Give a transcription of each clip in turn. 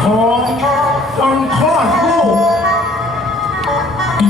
ท้องตอนคลอดลูก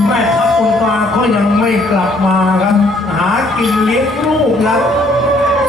แม่ครับคุณตาก็ยังไม่กลับมาครับ หากินเลี้ยงลูกครับ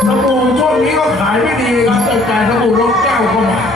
สบู่ช่วงนี้ก็ขายไม่ดีครับแต่สบู่รองเจ้าก็มา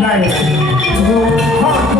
ได้ดูข้อ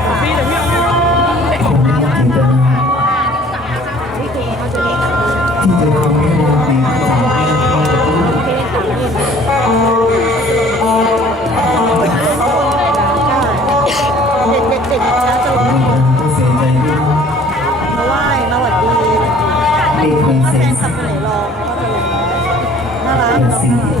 Thank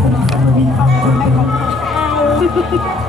you.